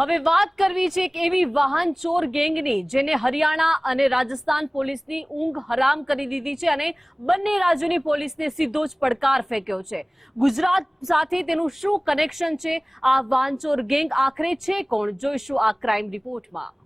હવે વાત કરવી છે એક એવી વાહન ચોર ગેંગની, જેને હરિયાણા અને રાજસ્થાન પોલીસની ઊંઘ હરામ કરી દીધી છે અને બંને રાજ્યોની પોલીસને સીધો જ પડકાર ફેંક્યો છે. ગુજરાત સાથે તેનું શું કનેક્શન છે? આ વાહન ચોર ગેંગ આખરે છે કોણ? જોઈશું આ ક્રાઇમ રિપોર્ટમાં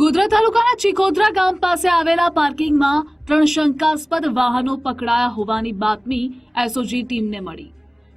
ગોધરા તાલુકાના ચિકોદરા ગામ પાસે આવેલા પાર્કિંગમાં ત્રણ શંકાસ્પદ વાહનો પકડાયા હોવાની બાતમી એસઓજી ટીમને મળી.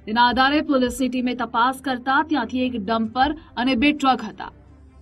તેના આધારે પોલીસની ટીમે તપાસ કરતા ત્યાંથી એક ડમ્પર અને બે ટ્રક હતા.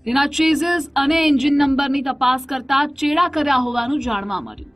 તેના ચેઝિસ અને એન્જિન નંબરની તપાસ કરતા ચેડા કર્યા હોવાનું જાણવા મળ્યું.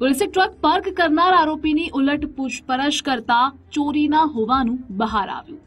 પોલીસે ટ્રક પાર્ક કરનાર આરોપીની ઉલટ પૂછપરછ કરતા ચોરીના હોવાનું બહાર આવ્યું.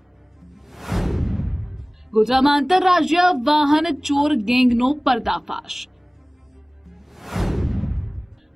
ગોધરામાં આંતરરાજ્ય વાહન ચોર ગેંગનો પર્દાફાશ.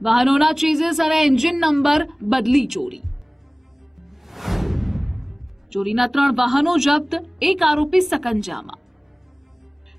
વાહનોના ચીઝીસ અને એન્જિન નંબર બદલી ચોરી. ચોરીના ત્રણ વાહનો જપ્ત, એક આરોપી સકંજામાં.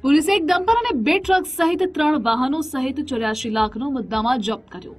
પોલીસે એક ડમ્પર અને બે ટ્રક સહિત ત્રણ વાહનો સહિત ચોર્યાસી લાખનો મુદ્દામાં જપ્ત કર્યો.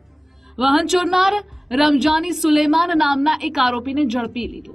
વાહન ચોરનાર રમજાની સુલેમાન નામના એક આરોપીને ઝડપી લીધો.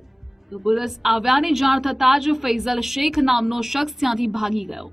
તો પોલીસ આવ્યાની જાણ થતાં જ ફૈઝલ શેખ નામનો શખ્સ ત્યાંથી ભાગી ગયો.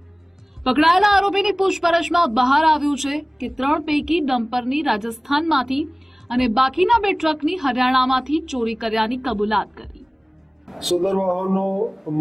પકડાયેલા આરોપીની પૂછપરછમાં બહાર આવ્યું છે કે ત્રણ પૈકી ડમ્પરની રાજસ્થાનમાંથી અને બાકીના બે ટ્રકની હરિયાણામાંથી ચોરી કર્યાની કબૂલાત કરી. સદર વાહનો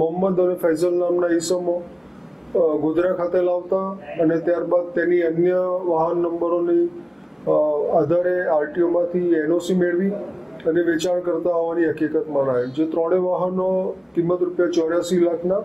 મોહમ્મદ અને ફૈઝલ નામના ઈસમો ગોધરા ખાતે લાવતા અને ત્યારબાદ તેની અન્ય વાહન નંબરોની આધારે આરટીઓમાંથી એનઓસી મેળવી અને વેચાણ કરતા હોવાની હકીકતમાં મનાય જે ત્રણેય વાહનો કિંમત રૂપિયા ચોર્યાસી લાખના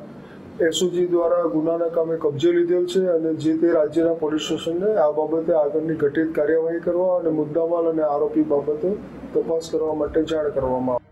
એસઓજી દ્વારા ગુનાના કામે કબજે લીધેલ છે અને જે તે રાજ્યના પોલીસ સ્ટેશનને આ બાબતે આગળની ઘટિત કાર્યવાહી કરવા અને મુદ્દામાલ અને આરોપી બાબતે તપાસ કરવા માટે જાણ કરવામાં આવે.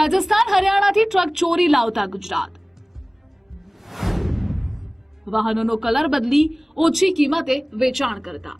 રાજસ્થાન હરિયાણાથી ટ્રક ચોરી લાવતા ગુજરાત. વાહનોનો કલર બદલી ઓછી કિંમતે વેચાણ કરતા.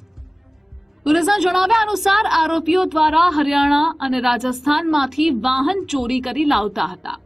પોલીસના જણાવ્યા અનુસાર આરોપીઓ દ્વારા હરિયાણા અને રાજસ્થાનમાંથી વાહન ચોરી કરી લાવતા હતા.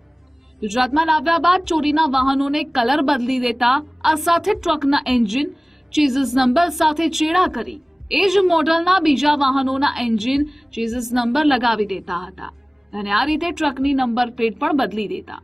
ગુજરાતમાં લાવ્યા બાદ ચોરીના વાહનોને કલર બદલી દેતા આ સાથે ટ્રકના એન્જિન ચીઝસ નંબર સાથે ચેડા કરી, એ જ મોડલના બીજા વાહનોના એન્જિન ચીઝસ નંબર લગાવી દેતા હતા અને આ રીતે ટ્રકની નંબર પ્લેટ પણ બદલી દેતા.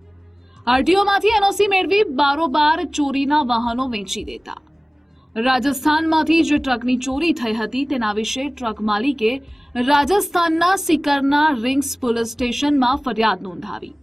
આરટીઓમાંથી એનઓસી મેળવી બારોબાર ચોરીના વાહનો વેચી દેતા. રાજસ્થાનમાંથી જે ટ્રકની ચોરી થઈ હતી તેના વિશે ટ્રક માલિકે રાજસ્થાનના સિકરના રિંગ્સ પોલીસ સ્ટેશનમાં ફરિયાદ નોંધાવી.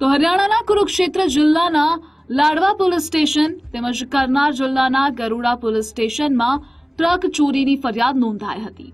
તો હરિયાણાના કુરુક્ષેત્ર જિલ્લાના લાડવા પોલીસ સ્ટેશન તેમજ કરનાર જિલ્લાના ગરુડા પોલીસ સ્ટેશનમાં ટ્રક ચોરીની ફરિયાદ નોંધાઈ હતી.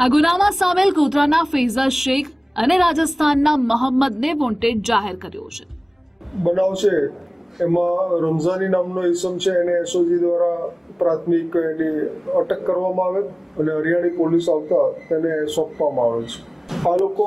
આ ગુનામાં સામેલ ગોધરાના ફૈઝા શેખ અને રાજસ્થાનના મોહમ્મદને વોન્ટેડ જાહેર કર્યો છે. બનાવ છે. એમાં રમઝાની નામનો ઇસમ છે, એને એસઓજી દ્વારા પ્રાથમિક એની અટક કરવામાં આવે અને હરિયાણી પોલીસ આવતા તેને સોંપવામાં આવે છે. આ લોકો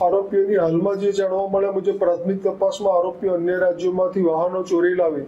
આરોપીઓની હાલમાં જે જાણવા મળ્યા મુજબ પ્રાથમિક તપાસમાં આરોપીઓ અન્ય રાજ્યોમાંથી વાહનો ચોરી લાવી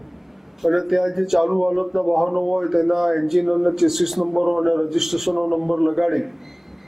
અને ત્યાં જે ચાલુ હાલતના વાહનો હોય તેના એન્જિન અને ચેસિસ નંબરો અને રજિસ્ટ્રેશનનો નંબર લગાડી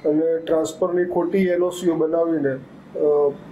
અને ટ્રાન્સફરની ખોટી એનઓસીઓ બનાવીને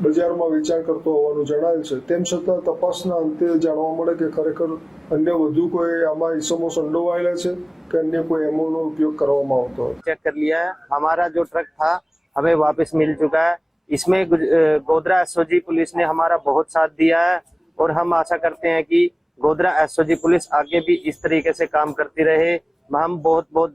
બજારમાં વેચાણ કરતો હોવાનું જણાયેલ છે તેમ છતાં તપાસના અંતે જાણવા મળે કે ખરેખર અન્ય વધુ કોઈ આમાં ઈસમો સંડોવાયેલા છે કે અન્ય કોઈ એમોનો ઉપયોગ કરવામાં આવતો હોય चेक कर लिया है हमारा जो ट्रक था हमें वापस मिल चुका है इसमें गुज- अ, गोधरा एसओजी पुलिस ने हमारा बहुत साथ दिया है और हम आशा करते हैं कि गोधरा एसओजी पुलिस आगे भी इस तरीके से काम करती रहे हम बहुत बहुत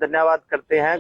धन्यवाद करते हैं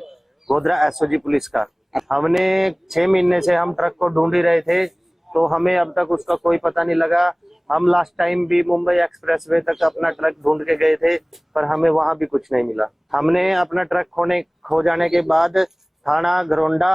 गोधरा एसओजी पुलिस का हमने छह महीने से हम ट्रक को ढूंढ ही रहे थे तो हमें अब तक उसका कोई पता नहीं लगा हम लास्ट टाइम भी मुंबई एक्सप्रेस वे तक अपना ट्रक ढूंढ के गए थे पर हमें वहां भी कुछ नहीं मिला हमने अपना ट्रक खोने खो जाने के बाद थाना गरोंडा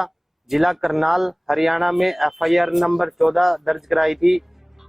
जिला करनाल हरियाणा में एफआईआर नंबर चौदह दर्ज कराई थी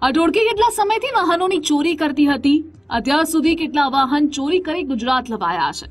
આ ટોળકી કેટલા સમયથી વાહનોની ચોરી કરતી હતી અત્યાર સુધી કેટલા વાહન ચોરી કરી ગુજરાત લવાયા છે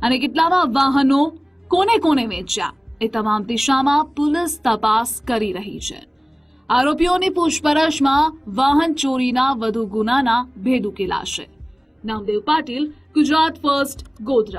અને કેટલામાં વાહનો કોને કોને વેચ્યા એ તમામ દિશામાં પોલીસ તપાસ કરી રહી છે. આરોપીઓની પૂછપરછમાં વાહન ચોરીના વધુ ગુનાના ભેદ ઉકેલાશે. નામદેવ પાટીલ, ગુજરાત ફર્સ્ટ, ગોધરા.